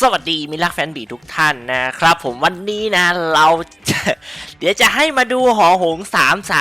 สวัสดีมิตรรักแฟนบีทุกท่านนะครับผมวันนี้นะเราเดี๋ยวจะให้มาดูหอหง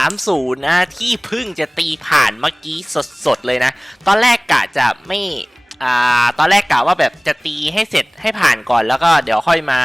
330 นะที่เพิ่งจะตีผ่านเมื่อกี้สดๆเลยนะ ตอนแรกกะจะไม่อ่าตอนแรกกะว่าแบบจะตีให้เสร็จให้ผ่านก่อนแล้วก็เดี๋ยวค่อยมา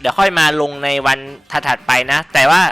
เดี๋ยวค่อยมาลงในวันถัดๆไปนะ แต่ว่า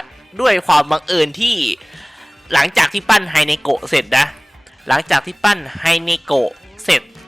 ด้วยความบังเอิญที่หลังจากที่ปั้นไฮเนโกะเสร็จนะ หลังจากที่ปั้นไฮเนโกะ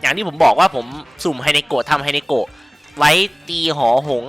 อย่างที่ผมบอกว่าผมสุ่มไฮเนโกะทำไฮเนโกะไว้ตีหอหง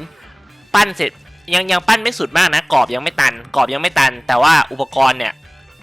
330ปั้นเสร็จยังยังปั้นไม่สุดมากนะกรอบยังไม่ตันกรอบยังไม่ตัน แต่ว่าอุปกรณ์เนี่ย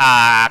อ่า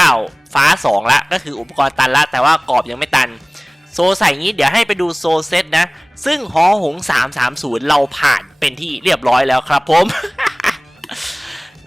99 ฟ้า 2 ละ ก็คืออุปกรณ์ตันละ แต่ว่ากรอบยังไม่ตัน โซใส่งี้เดี๋ยวให้ไปดูโซเซตนะ ซึ่งหอหง 330 เราผ่านเป็นที่เรียบร้อยแล้วครับผม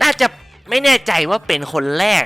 น่าจะไม่แน่ใจว่าเป็นคนแรก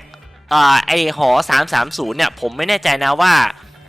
อ่าไอหอ 330 เนี่ย ผมไม่แน่ใจนะว่า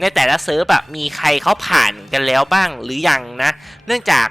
ในแต่ละเซิร์ฟแบบมีใครเขาผ่านกันแล้วบ้างหรือยังนะ เนื่องจาก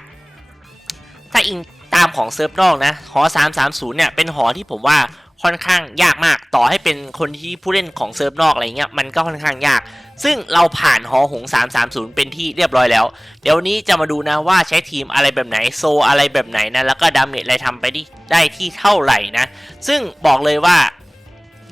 ถ้าอิงตามของเซิร์ฟนอกนะหอ 330 เนี่ยเป็นหอที่ผมว่าค่อนข้างยากมากต่อให้เป็นคนที่ผู้เล่นของเซิร์ฟนอกอะไรเงี้ยมันก็ค่อนข้างยาก ซึ่งเราผ่านหอหง 330 เป็นที่เรียบร้อยแล้ว เดี๋ยวนี้จะมาดูนะว่าใช้ทีมอะไรแบบไหนโซอะไรแบบไหนนะแล้วก็ดาเมจอะไรทำไปได้ได้ที่เท่าไหร่นะ ซึ่งบอกเลยว่า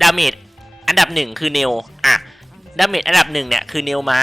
ดาเมจอันดับหนึ่งคือเนลอะ ดาเมจอันดับหนึ่งเนี่ยคือเนลม้า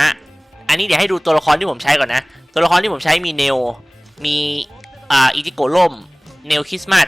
อันนี้เดี๋ยวให้ดูตัวละครที่ผมใช้ก่อนนะ ตัวละครที่ผมใช้มีเนล มีอ่าอิจิโกะล่ม เนลคริสต์มาส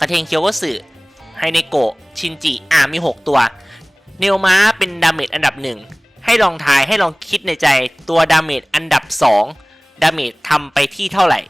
กระเทงเคียวก็สึไฮเนโกะ ชินจิ อ่ามี 6 ตัว เนลม้าเป็นดาเมจอันดับหนึ่งให้ลองทายให้ลองคิดในใจตัวดาเมจอันดับ2ดาเมจทำไปที่เท่าไหร่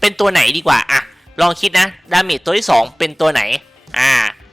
เป็นตัวไหนดีกว่าอะลองคิดนะดาเมจตัวที่ 2 เป็นตัวไหน อ่า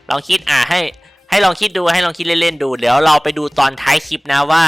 ลองคิดอ่าให้ ให้ลองคิดดูให้ลองคิดเล่นๆดู เดี๋ยวเราไปดูตอนท้ายคลิปนะว่า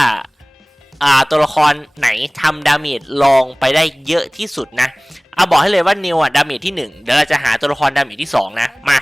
อ่าตัวละครไหนทำดาเมจลองไปได้เยอะที่สุดนะเอาบอกให้เลยว่านิวอะดาเมจที่ 1 เดี๋ยวเราจะหาตัวละครดาเมจที่ 2 นะ มา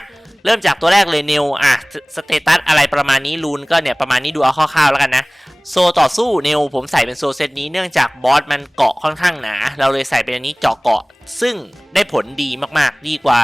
เริ่มจากตัวแรกเลยนิวอะสเตตัสอะไรประมาณนี้รูนก็เนี่ยประมาณนี้ดูเอาคร่าวๆแล้วกันนะ โซต่อสู้นิวผมใส่เป็นโซเซตนี้เนื่องจากบอสมันเกาะค่อนข้างหนา เราเลยใส่เป็นอันนี้เจาะเกาะ ซึ่งได้ผลดีมากๆ ดีกว่า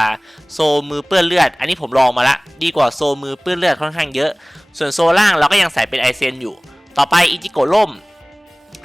โซมือเปื้อนเลือด อันนี้ผมลองมาละดีกว่าโซมือเปื้อนเลือดค่อนข้างเยอะ ส่วนโซล่างเราก็ยังใส่เป็นไอเซนอยู่ ต่อไปอิจิโกล่ม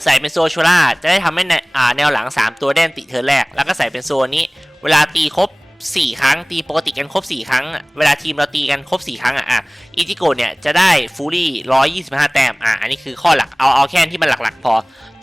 ใส่เป็นโซชูล่าจะได้ทำให้แนอ่าแนวหลัง 3 ตัวแดนติเธอแรก แล้วก็ใส่เป็นโซนี้ เวลาตีครบ 4 ครั้ง ตีปกติกันครบ 4 ครั้ง เวลาทีมเราตีกันครบ 4 ครั้งอะอะอิจิโกะเนี่ยจะได้ฟูรี่125 แต้มอะอันนี้คือข้อหลักเอาเอาแค่ที่มันหลักๆ พอ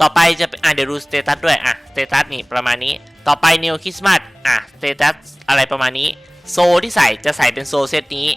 ต่อไปจะเป็นอะเดี๋ยวดูสเตตัสด้วยอะสเตตัสนี่ประมาณนี้ ต่อไปเนิวคริสต์มาสอะสเตตัสอะไรประมาณนี้ โซที่ใส่จะใส่เป็นโซเซตนี้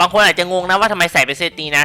บางคนอาจจะงงนะว่าทำไมใส่เป็นเซตนี้นะ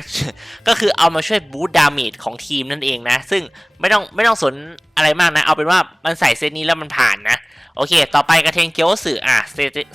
ก็คือเอามาช่วยบูตดาเมจของทีมนั่นเองนะ ซึ่งไม่ต้องไม่ต้องสนอะไรมากนะ เอาเป็นว่ามันใส่เซตนี้แล้วมันผ่านนะ โอเค ต่อไปกระเทงเกียวสื่ออะ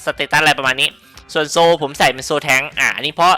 สเตตัสอะไรประมาณนี้ ส่วนโซผมใส่เป็นโซแทงอะอันนี้เพราะ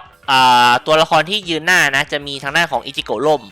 ตัวละครที่ยืนหน้านะ จะมีทางด้านของอิจิโกะล่ม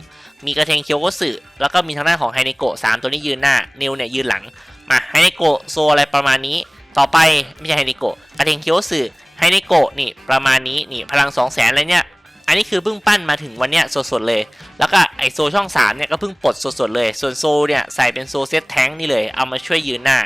มีกระเทงเคียวโกสึแล้วก็มีทางด้านของไฮเนโกะสามตัวนี้ยืนหน้าเนลเนี่ยยืนหลังมาไฮเนโกะโซอะไรประมาณนี้ ต่อไปไม่ใช่ไฮเนโกะกระเทงเคียวสึ ไฮเนโกะนี่ประมาณนี้นี่พลัง 2 0 0แสนอะไรเนี่ย อันนี้คือเพิ่งปั้นมาถึงวันเนี้ยสดๆเลย แล้วก็ไอโซช่อง3เนี่ยก็เพิ่งปลดสดๆเลย ส่วนโซเนี่ยใส่เป็นโซเซตแท้งนี่เลย เอามาช่วยยืนหน้า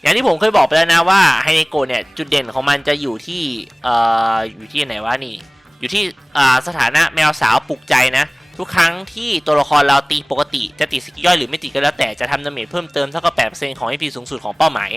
อย่างที่ผมเคยบอกไปแล้วนะว่าไฮเนโกะเนี่ยจุดเด่นของมันจะอยู่ที่เอ่ออยู่ที่ไหนวะนี่ อยู่ที่อ่าสถานะแมวสาวปลุกใจนะทุกครั้งที่ตัวละครเราตีปกติจะติดสกิลย่อยหรือไม่ติดก็แล้วแต่จะทำดาเมจเพิ่มเติมเท่ากับ8%ของ HP สูงสุดของเป้าหมาย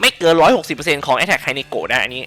ไม่เกิน 160%ของ Attack ไฮเนโกนะอันนี้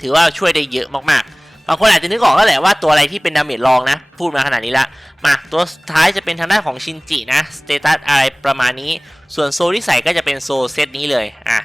ถือว่าช่วยได้เยอะมากๆ บางคนอาจจะนึกออกแล้วแหละว่าตัวอะไรที่เป็นดาเมจรองนะ พูดมาขนาดนี้ละ มาตัวสุดท้ายจะเป็นทางด้านของชินจินะ สเตตัสอะไรประมาณนี้ ส่วนโซที่ใส่ก็จะเป็นโซเซตนี้เลย อะ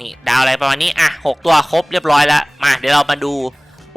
นี่ดาวอะไรประมาณนี้ อะหกตัวครบเรียบร้อยแล้ว มาเดี๋ยวเรามาดู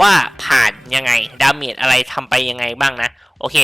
ว่าผ่านยังไง ดาเมจอะไรทำไปยังไงบ้างนะ โอเค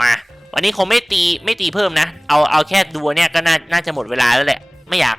มา วันนี้คงไม่ตีไม่ตีเพิ่มนะ เอาเอาแค่ดูเนี่ยก็น่าน่าจะหมดเวลาแล้วแหละ ไม่อยาก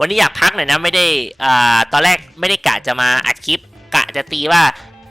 วันนี้อยากพักหน่อยนะไม่ได้อ่าตอนแรกไม่ได้กะจะมาอัดคลิป กะจะตีว่า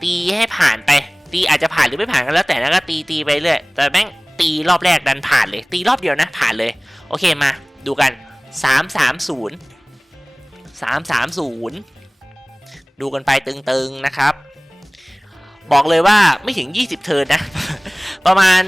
ตีให้ผ่านไป ตีอาจจะผ่านหรือไม่ผ่านก็แล้วแต่แล้วก็ตีตีไปเรื่อยแต่แม่งตีรอบแรกดันผ่านเลย ตีรอบเดียวนะผ่านเลย โอเคมาดูกัน 330 330 ดูกันไปตึงๆนะครับ บอกเลยว่าไม่ถึง 20 เทิร์นนะ ประมาณ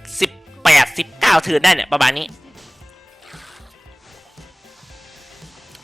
18 19 เทิร์นได้เนี่ยประมาณนี้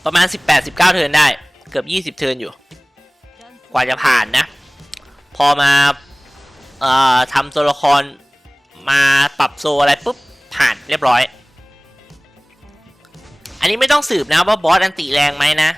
ประมาณ 18 19 เทิร์นได้ เกือบ 20 เทิร์นอยู่ กว่าจะผ่านนะ พอมาเอ่อทำตัวละครมาปรับโซอะไรปุ๊บ ผ่านเรียบร้อย อันนี้ไม่ต้องสืบนะว่าบอสอันติแรงไหมนะ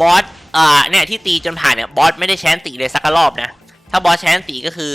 บอสอ่าเนี่ยที่ตีจนผ่านเนี่ยบอสไม่ได้แชนติเลยสักรอบนะ ถ้าบอสแชนติก็คือ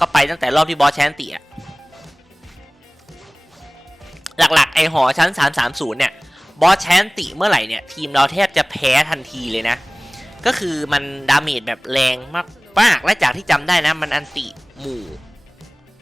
ก็ไปตั้งแต่รอบที่บอสแชนติอะหลักๆไอหอชั้น 330 เนี่ย บอสแชนติเมื่อไหร่เนี่ย ทีมเราแทบจะแพ้ทันทีเลยนะ ก็คือมันดาเมจแบบแรงมากมากและจากที่จำได้นะ มันอันติหมู่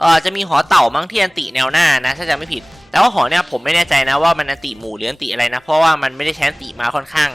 เออจะมีหอเต่ามั้งที่อันติแนวหน้านะถ้าจำไม่ผิด แต่ว่าหอเนี่ยผมไม่แน่ใจนะว่ามันอันติหมู่หรืออันติอะไรนะ เพราะว่ามันไม่ได้ใช้อันติมาค่อนข้าง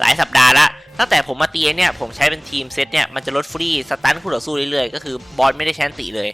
หลายสัปดาห์ละตั้งแต่ผมมาตีเนี่ยผมใช้เป็นทีมเซตเนี่ยมันจะลดฟรีสตันคู่ต่อสู้เรื่อยๆก็คือบอสไม่ได้ใช้อันติเลย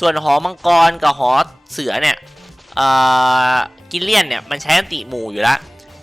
ส่วนหอมังกรกับหอเสือเนี่ยเอ่อ กิเลียนเนี่ยมันใช้อันติหมู่อยู่แล้ว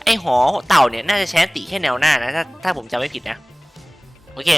ไอหอเต่าเนี่ยน่าจะใช้อันติแค่แนวหน้านะถ้าถ้าผมจำไม่ผิดนะ โอเค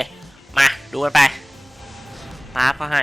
มาดูกันไปป๊าบก็ให้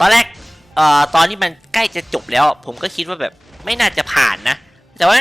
ตอนแรกเอ่อตอนที่มันใกล้จะจบแล้ว ผมก็คิดว่าแบบไม่น่าจะผ่านนะ แต่ว่า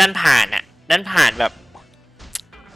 ดันผ่านอะดันผ่านแบบ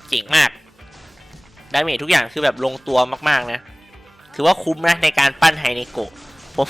เจ๋งมากดาเมจทุกอย่างคือแบบลงตัวมากๆนะ ถือว่าคุ้มนะในการปั้นไฮเนโกะผม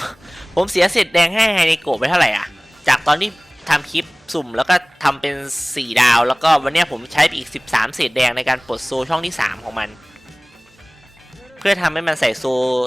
ผมเสียเศษแดงให้ไฮเนโกะไปเท่าไหร่อะ จากตอนที่ทำคลิปสุ่มแล้วก็ทำเป็น 4 ดาว แล้วก็วันนี้ผมใช้อีก 13 เศษแดงในการปลดโซช่องที่ 3 ของมัน เพื่อทำให้มันใส่โซ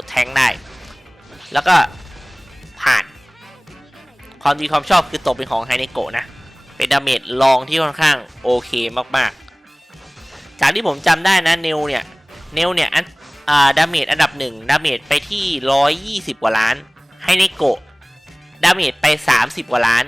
แทงได้ แล้วก็ผ่านความดีความชอบคือตกเป็นของไฮเนโกะนะ เป็นดาเมจลองที่ค่อนข้างโอเคมากๆ จากที่ผมจำได้นะเนลเนี่ยเนลเนี่ยอันอ่าดาเมจอันดับหนึ่งดาเมจไปที่ 120 กว่าล้านไฮเนโกะ ดาเมจไป 30 กว่าล้าน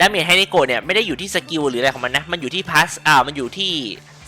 ดาเมจไฮเนโกะเนี่ยไม่ได้อยู่ที่สกิลหรืออะไรของมันนะ มันอยู่ที่พัสอ่า มันอยู่ที่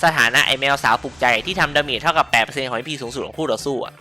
สถานะไอแมวสาวปลุกใจที่ทำดาเมจเท่ากับ 8%ของ MP สูงสุดของคู่ต่อสู้อะ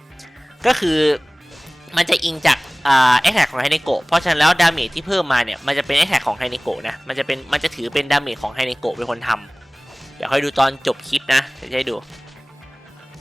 ก็คือมันจะอิงจากอ่าแอคแท็กของไฮเนโกะ เพราะฉะนั้นแล้วดาเมจที่เพิ่มมาเนี่ย มันจะเป็นแอคแท็กของไฮเนโกะนะ มันจะเป็น มันจะถือเป็นดาเมจของไฮเนโกะเป็นคนทำเดี๋ยวค่อยดูตอนจบคลิปนะเดี๋ยวจะให้ดู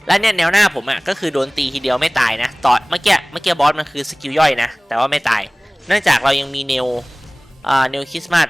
แล้วเนี่ยแนวหน้าผมอะก็คือโดนตีทีเดียวไม่ตายนะ ต่อเมื่อกี้ เมื่อกี้บอสมันคือสกิลย่อยนะ แต่ว่าไม่ตาย เนื่องจากเรายังมีเนลอ่าเนลคริสต์มาส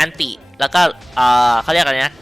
อันติ แล้วก็อ่าเขาเรียกอะไรนะ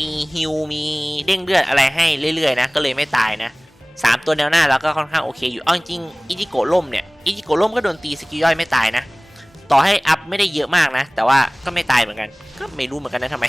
มีฮิวมีเด้งเลือดอะไรให้เรื่อยๆนะ ก็เลยไม่ตายนะสามตัวแนวหน้าแล้วก็ค่อนข้างโอเคอยู่เอจริงๆอิจิโกะล่มเนี่ยอิจิโกะล่มก็โดนตีสกิลย่อยไม่ตายนะ ต่อให้อัพไม่ได้เยอะมากนะ แต่ว่าก็ไม่ตายเหมือนกัน ก็ไม่รู้เหมือนกันนะทำไม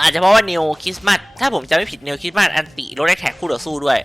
อาจจะเพราะว่าเนวคริสต์มาสถ้าผมจำไม่ผิดเนวคริสต์มาสอันติลดแรกแท็กคู่ต่อสู้ด้วย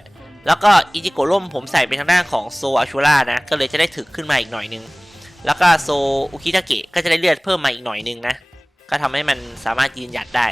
แล้วก็อิจิโกะล่มผมใส่เป็นทางด้านของโซอาชูรานะ ก็เลยจะได้ถึกขึ้นมาอีกหน่อยนึง แล้วก็โซอุคิทาเกะก็จะได้เลือดเพิ่มมาอีกหน่อยนึงนะ ก็ทำให้มันสามารถยืนหยัดได้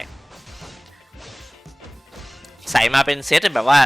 ใส่มาเป็นเซตแบบว่า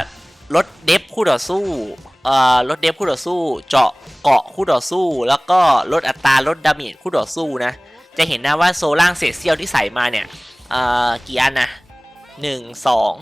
ลดเดฟคู่ต่อสู้เอ่อลดเดฟคู่ต่อสู้ เจาะเกาะคู่ต่อสู้ แล้วก็ลดอัตราลดดาเมจคู่ต่อสู้นะ จะเห็นนะว่าโซล่างเศษเซียวที่ใส่มาเนี่ยเอ่อกี่อันนะหนึ่งสอง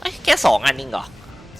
เอ้ยแค่สองอันนึงเหรอ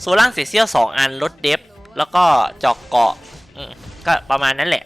โซล่างเศษเซียวสองอันลดเดฟแล้วก็เจาะเกาะก็ประมาณนั้นแหละ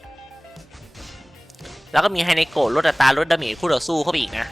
แล้วก็มีไฮไนโกะลดอัตราลดดาเมจคู่ต่อสู้เข้าไปอีกนะ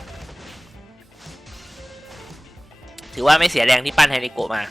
ถือว่าไม่เสียแรงที่ปั้นไฮนิโกะมา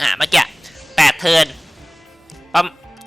อะเมื่อกี้แปดเทิน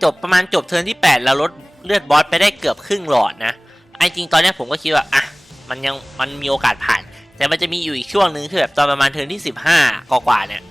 จบประมาณจบเทินที่8แล้วลดเลือดบอสไปได้เกือบครึ่งหลอดนะไอ้จริงตอนนี้ผมก็คิดว่าอะมันยังมันมีโอกาสผ่าน แต่มันจะมีอยู่อีกช่วงหนึ่งคือแบบตอนประมาณเทิร์นที่ 15กว่าเนี่ย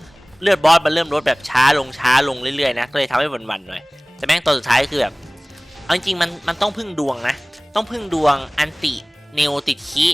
เลือดบอสมันเริ่มลดแบบช้าลงช้าลงเรื่อยๆนะก็เลยทำให้วันๆหน่อยแต่แม่งตอนสุดท้ายคือแบบเอาจริงๆมันมันต้องพึ่งดวงนะ ต้องพึ่งดวงอันติเนวติดคี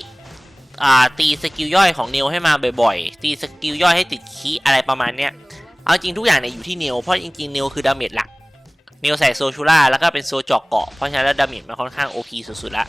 อ่าตีสกิลย่อยของเนวให้มาบ่อยๆ ตีสกิลย่อยให้ติดคีอะไรประมาณเนี้ยเอาจริงทุกอย่างเนี่ยอยู่ที่เนวเพราะจริงๆเนวคือดาเมจหลักเนวใส่โซชูล่าแล้วก็เป็นโซจอกเกาะเพราะฉะนั้นแล้วดาเมจมันค่อนข้างโอพีสุดๆละ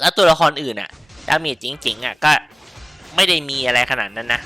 แล้วตัวละครอื่นอะ ดาเมจจริงๆอะก็ไม่ได้มีอะไรขนาดนั้นนะ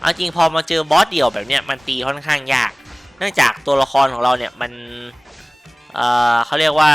เอาจริงพอมาเจอบอสเดี่ยวแบบเนี้ยมันตีค่อนข้างยาก เนื่องจากตัวละครของเราเนี่ยมัน เอ่อเขาเรียกว่า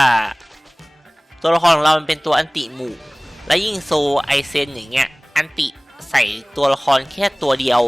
ตัวละครของเรามันเป็นตัวอันติหมู่ และยิ่งโซไอเซนอย่างเงี้ย อันติใส่ตัวละครแค่ตัวเดียว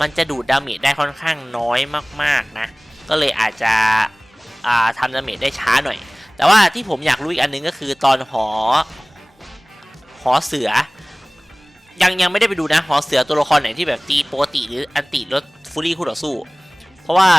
มันจะดูดดาเมจได้ค่อนข้างน้อยมากๆนะ ก็เลยอาจจะอ่าทำดาเมจได้ช้าหน่อย แต่ว่าที่ผมอยากรู้อีกอันหนึงก็คือตอนหอห หอเสือ ยังยังไม่ได้ไปดูนะหอเสือตัวละครไหนที่แบบตีปกติหรืออันติลดฟูรี่คู่ต่อสู้ เพราะว่า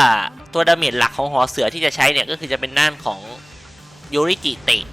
ตัวดาเมจหลักของหอเสือที่จะใช้เนี่ยก็คือจะเป็นด้านของโยริจิเตะ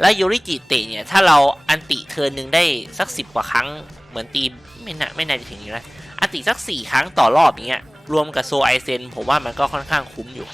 และโยริจิเตะเนี่ยถ้าเราอันติเทิร์นหนึ่งได้สักสิบกว่าครั้งเหมือนตีไม่น่าไม่น่าจะถึงอยู่นะอันติสักสี่ครั้งต่อรอบอย่างเงี้ยรวมกับโซไอเซนผมว่ามันก็ค่อนข้างคุ้มอยู่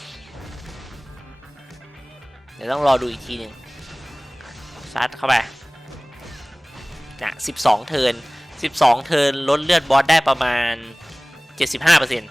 เดี๋ยวต้องรอดูอีกทีหนึ่งซัดเข้าไป นะสิบสองเทิร์นสิบสองเทิร์นลดเลือดบอสได้ประมาณเจ็ดสิบห้าเปอร์เซ็นต์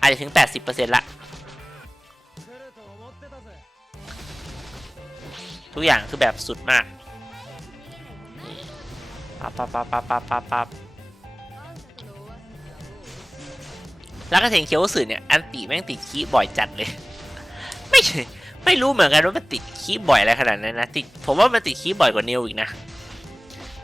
อาจจะถึงแปดสิบเปอร์เซ็นต์ละทุกอย่างคือแบบสุดมากปั๊บปั๊บปั๊บปั๊บปั๊บปั๊บปั๊บแล้วก็เทงเคียวสื่อเนี่ยอันติแม่งติดคีย์บ่อยจัดเลย ไม่ใช่ไม่รู้เหมือนกันว่ามันติดคีย์บ่อยอะไรขนาดนั้นนะติดผมว่ามันติดคีย์บ่อยกว่าเนวอีกนะ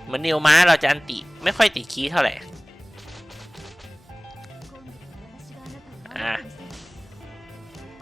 เหมือนเนวม้าเราจะอันติไม่ค่อยติดคีเท่าไหร่อะ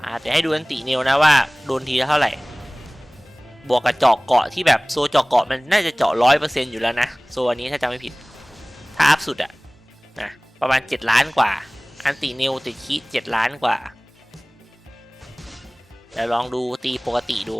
อ่าจะให้ดูอันติเนวนะว่าโดนทีเท่าไหร่ บวกกับเจาะเกาะที่แบบโซเจาะเกาะมันน่าจะเจาะร้อยเปอร์เซ็นต์อยู่แล้วนะโซอันนี้ถ้าจำไม่ผิดถ้าอัพสุดอะนะประมาณเจ็ดล้านกว่า อันตินิวติดคิเจ็ดล้านกว่าเดี๋ยวลองดูตีปกติดู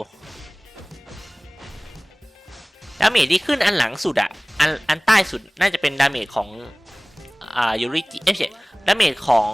าเมจที่ขึ้นอันหลังสุดอะอันอันใต้สุดน่าจะเป็นดาเมจของอ่ายูริจิเอ้ยไม่ใช่ดาเมจของ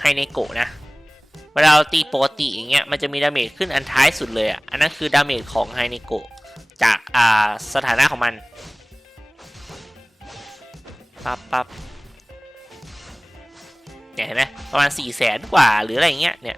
ไฮเนโกะนะเวลาเราตีปกติอย่างเงี้ยมันจะมีดาเมจขึ้นอันท้ายสุดเลยอะอันนั้นคือดาเมจของไฮเนโกะจากอ่าสถานะของมันปั๊บปั๊บเนี่ยเห็นไหมประมาณ4ี่แสนกว่าหรืออะไรเงี้ยเนี่ย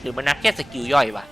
หรือมันนับแค่สกิลย่อยวะ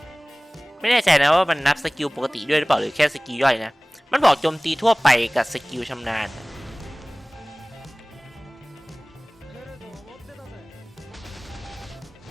ไม่แน่ใจนะว่ามันนับสกิลปกติด้วยหรือเปล่าหรือแค่สกิลย่อยนะ มันบอกโจมตีทั่วไปกับสกิลชำนาญ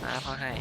มาเขาให้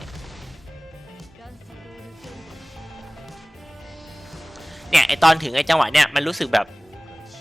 เนี่ยไอตอนถึงไอจังหวะเนี่ยมันรู้สึกแบบ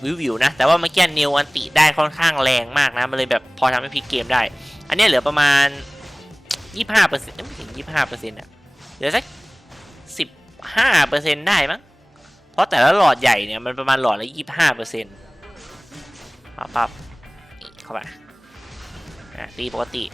วิววิวๆนะ แต่ว่าเมื่อกี้นิวอันติได้ค่อนข้างแรงมากนะ มันเลยแบบพอทำให้พลิกเกมได้ อันนี้เหลือประมาณ 25เปอร์เซ็นต์ ไม่ถึง25เปอร์เซ็นต์อะเหลือสัก15เปอร์เซ็นต์ได้มั้งเพราะแต่ละหลอดใหญ่เนี่ยมันประมาณหลอดละ25เปอร์เซ็นต์ปั๊บปั๊บเข้าไปอะตีปกติ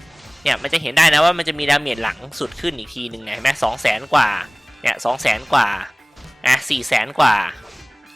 เนี่ยมันจะเห็นได้นะว่ามันจะมีดาเมจหลังสุดขึ้นอีกทีหนึ่งนะเห็นไหมสองแสนกว่าเนี่ยสองแสนกว่าอะสี่แสนกว่า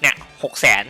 เนี่ยหกแสน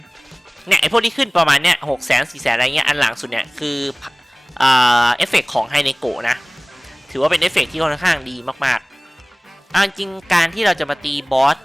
เนี่ยไอพวกที่ขึ้นประมาณเนี่ยหกแสนสี่แสนอะไรเงี้ยอันหลังสุดเนี่ยคือเอฟเฟกของไฮเนโกะนะ ถือว่าเป็นเอฟเฟกที่ค่อนข้างดีมากๆเอาจริงการที่เราจะมาตีบอส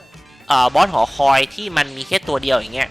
เอ่อบอสหอคอยที่มันมีแค่ตัวเดียวอย่างเงี้ย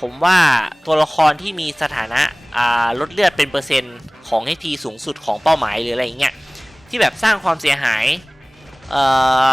ผมว่าตัวละครที่มีสถานะอ่าลดเลือดเป็นเปอร์เซ็นต์ของ HP สูงสุดของเป้าหมายหรืออะไรอย่างเงี้ยที่แบบสร้างความเสียหายเอ่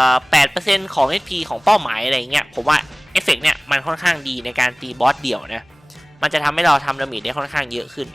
อ8%ของ HP ของเป้าหมายอะไรเงี้ยผมว่าเอฟเฟกเนี่ยมันค่อนข้างดีในการตีบอสเดี่ยวนะมันจะทำให้เราทำดาเมจได้ค่อนข้างเยอะขึ้น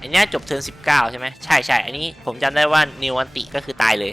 อันนี้จบเทิร์น19 ใช่ไหมใช่ใช่อันนี้ผมจำได้ว่านิวอันติก็คือตายเลย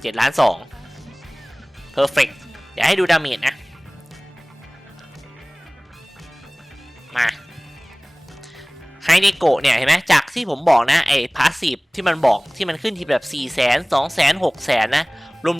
เจ็ดล้านสองเพอร์เฟกเดี๋ยวให้ดูดาเมจนะ เนโกะเนี่ยเห็นไหมจากที่ผมบอกนะไอ้พาสซีฟที่มันบอกที่มันขึ้นที่แบบ 4 0 0 0 0 0 2 0 0 0 0 6 0 0 0นะ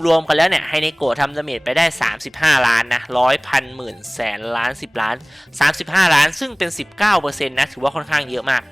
รวมๆกันแล้วเนี่ยไฮเนโกะทำดาเมจไปได้ 35 ล้านนะร้อยพันหมื่นแสนล้าน 10 ล้าน 35 ล้าน ซึ่งเป็น 19%นะถือว่าค่อนข้างเยอะมาก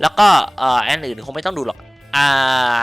แล้วก็เอ่ออันอื่นคงไม่ต้องดูหรอกอ่า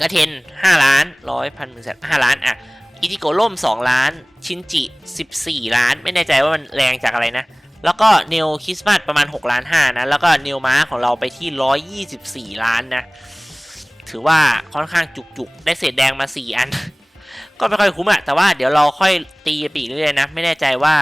กระเทน 5 ล้านร้อยพันหมื่นแสน5ล้านอะอิจิโกะล่ม 2 ล้าน ชินจิ 14 ล้าน ไม่แน่ใจว่ามันแรงจากอะไรนะ แล้วก็เนลคริสต์มาสประมาณ6ล้าน5นะ แล้วก็เนลม้าของเราไปที่ 124 ล้านนะ ถือว่าค่อนข้างจุกๆ ได้เศษแดงมา 4 อัน ก็ไม่ค่อยคุ้มอะแต่ว่าเดี๋ยวเราค่อยตีไปอีกเรื่อยๆนะ ไม่แน่ใจว่า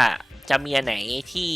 จะมีอันไหนที่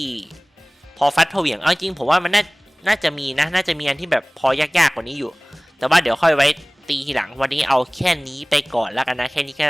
พอฟัดพอเหวี่ยง เอาจริงผมว่ามันน่าน่าจะมีนะ น่าจะมีอันที่แบบพอยากๆกว่านี้อยู่ แต่ว่าเดี๋ยวค่อยไว้ตีทีหลัง วันนี้เอาแค่นี้ไปก่อนแล้วกันนะ แค่นี้แค่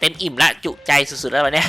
เต็มอิ่มละจุใจสุดๆ แล้ววันเนี้ย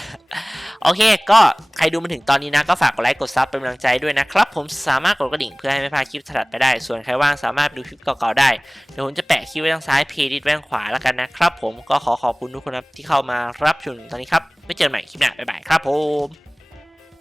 โอเค ก็ใครดูมาถึงตอนนี้นะ ก็ฝากกดไลค์กดซับเป็นกำลังใจด้วยนะครับ ผมสามารถกดกระดิ่งเพื่อให้ไม่พลาดคลิปถัดไปได้ ส่วนใครว่างสามารถดูคลิปเก่าๆได้ เดี๋ยวผมจะแปะคลิปไว้ทางซ้ายเพจดิสไว้ทางขวาแล้วกันนะครับผมก็ขอขอบคุณทุกคนครับที่เข้ามารับชมตอนนี้ครับไม่เจอกันใหม่คลิปหน้าบ๊ายบายครับผม